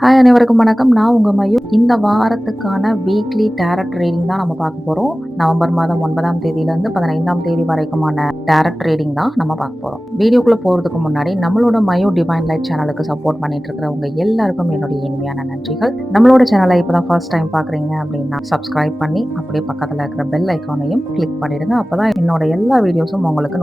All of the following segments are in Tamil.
ஹாய் அனைவருக்கும் வணக்கம். நான் உங்க மையம் இந்த வாரத்துக்கான வீக்லி டேரட் ட்ரேடிங் தான் நம்ம பார்க்க போறோம். நவம்பர் மாதம் ஒன்பதாம் தேதியிலேருந்து பதினைந்தாம் தேதி வரைக்குமான டேரட் ட்ரேடிங் தான் நம்ம பார்க்க போறோம். வீடியோக்குள்ள போறதுக்கு முன்னாடி நம்மளோட மயோ டிவைன் லைட் சேனலுக்கு சப்போர்ட் பண்ணிட்டு இருக்கிறவங்க எல்லாருக்கும் என்னுடைய இனிமையான நன்றிகள். நம்மளோட சேனலை இப்பதான் ஃபர்ஸ்ட் டைம் பாக்குறீங்க அப்படின்னா சப்ஸ்கிரைப் பண்ணி அப்படியே பக்கத்துல இருக்கிற பெல் ஐக்கானையும் கிளிக் பண்ணிடுங்க. அப்பதான் என்னோட எல்லா வீடியோஸும் உங்களுக்கு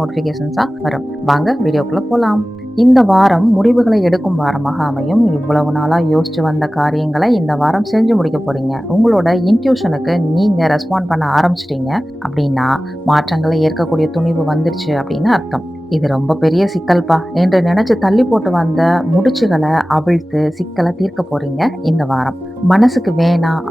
நோட்டிபிகேஷன்ஸா வரும். வாங்க வீடியோக்குள்ள போலாம். இந்த வாரம் முடிவுகளை எடுக்கும் வாரமாக அமையும். இவ்வளவு நாளாக யோசிச்சு வந்த காரியங்களை இந்த வாரம் செஞ்சு முடிக்க போறீங்க. உங்களோட இன்ட்யூஷனுக்கு நீங்க ரெஸ்பாண்ட் பண்ண ஆரம்பிச்சிட்டீங்க. அப்படின்னா மாற்றங்களை ஏற்கக்கூடிய துணிவு வந்துருச்சு அப்படின்னு அர்த்தம். இது ரொம்ப பெரிய சிக்கல்பா என்று நினைச்சு தள்ளி போட்டு வந்த முடிச்சுகளை அவிழ்த்து சிக்கலை தீர்க்க போறீங்க இந்த வாரம். மனசுக்கு வேணாம்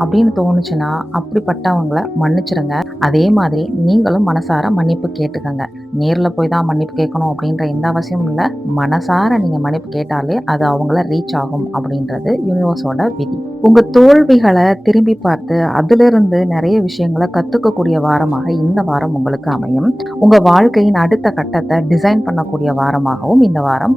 அப்படின்னு தோணுச்சுன்னா அப்படிப்பட்டவங்களை மன்னிச்சிருங்க. அதே மாதிரி நீங்களும் மனசார மன்னிப்பு கேட்டுக்கங்க. நேரில் போய் தான் மன்னிப்பு கேட்கணும் அப்படின்ற எந்த அவசியமும் இல்லை. மனசார நீங்கள் மன்னிப்பு கேட்டாலே அது அவங்கள ரீச் ஆகும் அப்படின்றது யூனிவர்ஸோட விதி. உங்க தோல்விகளை திரும்பி பார்த்து அதிலிருந்து நிறைய விஷயங்களை கத்துக்கக்கூடிய வாரமாக இந்த வாரம் உங்களுக்கு அமையும். உங்க வாழ்க்கையின் அடுத்த கட்டத்தை டிசைன் பண்ணக்கூடிய வாரமாகவும் இந்த வாரம்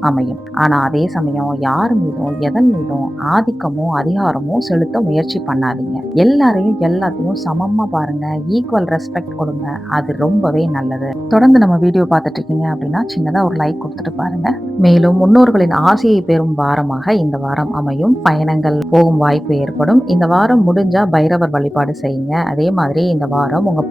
அமையும். ஆனா அதே சமயம் யார் மீதும் எதன் மீதும் ஆதிக்கமும் அதிகாரமும் செலுத்த முயற்சி பண்ணாதீங்க. எல்லாரையும் எல்லாத்தையும் சமமா பாருங்க. ஈக்குவல் ரெஸ்பெக்ட் கொடுங்க. அது ரொம்பவே நல்லது. தொடர்ந்து நம்ம வீடியோ பார்த்துட்டு இருக்கீங்க அப்படின்னா சின்னதா ஒரு லைக் கொடுத்துட்டு பாருங்க. மேலும் முன்னோர்களின் ஆசையை பெறும் வாரமாக இந்த வாரம் அமையும். பயணங்கள் போகும் வாய்ப்பு ஏற்படும். இந்த வாரம் முடிஞ்சா பைரவர் வழிபாடு செய்யுங்க. அதே மாதிரி இந்த வாரம் உங்க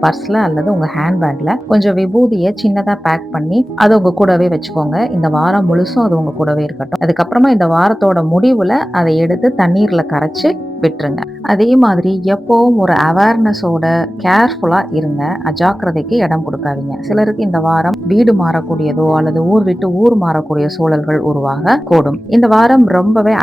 பர்ஸ்ல அல்லது உங்க ஹேண்ட்பேக்ல கொஞ்சம் விபூதியை சின்னதா பேக் பண்ணி அதை உங்க கூடவே வச்சுக்கோங்க. இந்த வாரம் முழுசும் அது உங்க கூடவே இருக்கட்டும். அதுக்கப்புறமா இந்த வாரத்தோட முடிவுல அதை எடுத்து தண்ணீர்ல கரைச்சு விட்டுருங்க. அதே மாதிரி எப்போவும் ஒரு அவேர்னஸோட கேர்ஃபுல்லாக இருங்க. அஜாக்கிரதைக்கு இடம் கொடுக்காதீங்க. சிலருக்கு இந்த வாரம் வீடு மாறக்கூடியதோ அல்லது ஊர் விட்டு ஊர் மாறக்கூடிய சூழல்கள் உருவாக கூடும். இந்த வாரம் ரொம்பவே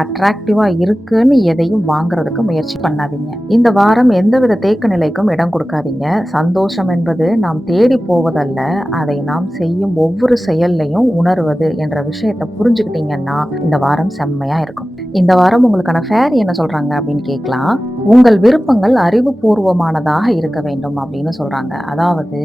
அட்ராக்டிவாக இருக்குன்னு எதையும் வாங்குறதுக்கு முயற்சி பண்ணாதீங்க. இந்த வாரம் எந்தவித தேக்க நிலைக்கும் இடம் கொடுக்காதீங்க. சந்தோஷம் என்பது நாம் தேடி போவதல்ல. அதை நாம் செய்யும் ஒவ்வொரு செயல்லையும் உணர்வது என்ற விஷயத்தை புரிஞ்சுக்கிட்டீங்கன்னா இந்த வாரம் செம்மையாக இருக்கும். இந்த வாரம் உங்களுக்கான ஃபேர் என்ன சொல்கிறாங்க அப்படின்னு கேட்கலாம். உங்கள் விருப்பங்கள் அறிவுபூர்வமானதாக இருக்க வேண்டும் அப்படின்னு சொல்றாங்க. அதாவது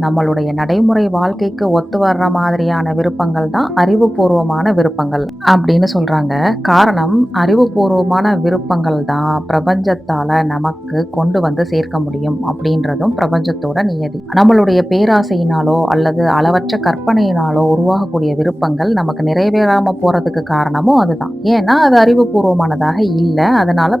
நம்மளுடைய நடைமுறை வாழ்க்கைக்கு ஒத்து வர்ற மாதிரியான விருப்பங்கள் தான் அறிவுபூர்வமான விருப்பங்கள் அப்படின்னு சொல்றாங்க. காரணம் அறிவுபூர்வமான விருப்பங்கள் தான் பிரபஞ்சத்தால நமக்கு கொண்டு வந்து சேர்க்க முடியும் அப்படின்றதும் பிரபஞ்சத்தோட நியதி. நம்மளுடைய பேராசையினாலோ அல்லது அளவற்ற கற்பனையினாலோ உருவாகக்கூடிய விருப்பங்கள் நமக்கு நிறைவேறாம போறதுக்கு காரணமும் அதுதான். ஏன்னா அது அறிவுபூர்வமானதாக இல்லை. அதனால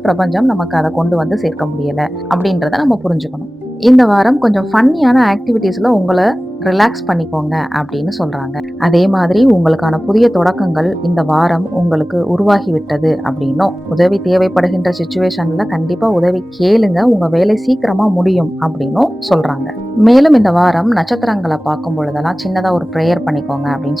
பிரபஞ்சம் நமக்கு அதை கொண்டு வந்து சேர்க்க முடியலை அப்படின்றத நம்ம புரிஞ்சுக்கணும். இந்த வாரம் கொஞ்சம் ஃபன்னியான ஆக்டிவிட்டீஸில் உங்களை ரிலாக்ஸ் பண்ணிக்கோங்க அப்படின்னு சொல்கிறாங்க அதே மாதிரி உங்களுக்கான புதிய தொடக்கங்கள் இந்த வாரம் உங்களுக்கு உருவாகி விட்டது அப்படின்னும். உதவி தேவைப்படுகின்ற சுச்சுவேஷனில் கண்டிப்பாக உதவி கேளுங்க. உங்கள் வேலை சீக்கிரமாக முடியும் அப்படின்னும் சொல்கிறாங்க மேலும் இந்த வாரம் நட்சத்திரங்களை பார்க்கும் பொழுதெல்லாம் சின்னதாக ஒரு ப்ரேயர் பண்ணிக்கோங்க அப்படின்னு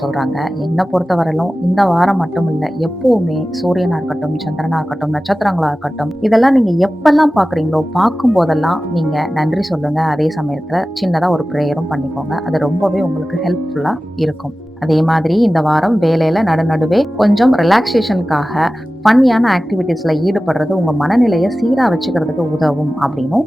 சொல்கிறாங்க என்னை பொறுத்தவரையிலும் இந்த வாரம் மட்டும் இல்லை எப்பவுமே சூரியனாக இருக்கட்டும் சந்திரனாக இருக்கட்டும் நட்சத்திரங்களாக இருக்கட்டும் இதெல்லாம் நீங்கள் எப்பெல்லாம் பார்க்குறீங்களோ பார்க்கும் போதெல்லாம் நீங்கள் நன்றி சொல்லுங்கள் அதே சமயத்தில் சின்னதாக ஒரு ப்ரேயரும் பண்ணிக்கோங்க. அது ரொம்பவே உங்களுக்கு ஹெல்ப்ஃபுல்லா இருக்கும். அதே மாதிரி இந்த வாரம் வேலையில நடுநடுவே கொஞ்சம் ரிலாக்ஸேஷனுக்காக ஃபன்னியான ஆக்டிவிட்டீஸ்ல ஈடுபடுறது உங்க மனநிலையை சீரா வச்சுக்கிறதுக்கு உதவும் அப்படின்னும்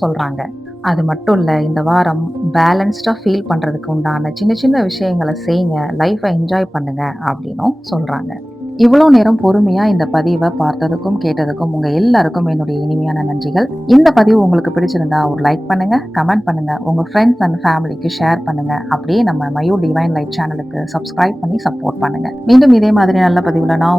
சொல்றாங்க. அது மட்டும் இல்லை இந்த வாரம் பேலன்ஸ்டாக ஃபீல் பண்ணுறதுக்கு உண்டான சின்ன சின்ன விஷயங்களை செய்யுங்க லைஃப்பை என்ஜாய் பண்ணுங்க அப்படின்னும் சொல்கிறாங்க இவ்வளோ நேரம் பொறுமையாக இந்த பதிவை பார்த்ததுக்கும் கேட்டதுக்கும் உங்கள் எல்லாருக்கும் என்னுடைய இனிமையான நன்றிகள். இந்த பதிவு உங்களுக்கு பிடிச்சிருந்தா ஒரு லைக் பண்ணுங்க கமெண்ட் பண்ணுங்க உங்கள் ஃப்ரெண்ட்ஸ் அண்ட் ஃபேமிலிக்கு ஷேர் பண்ணுங்க. அப்படியே நம்ம மயூர் டிவைன் லைட் சேனலுக்கு சப்ஸ்கிரைப் பண்ணி சப்போர்ட் பண்ணுங்க. மீண்டும் இதே மாதிரி நல்ல பதிவில் நான்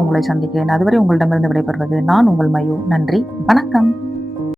உங்களை சந்திக்கிறேன். அதுவரை உங்களிடமிருந்து விடைபெறுவது நான் உங்கள் மயூர் நன்றி வணக்கம்.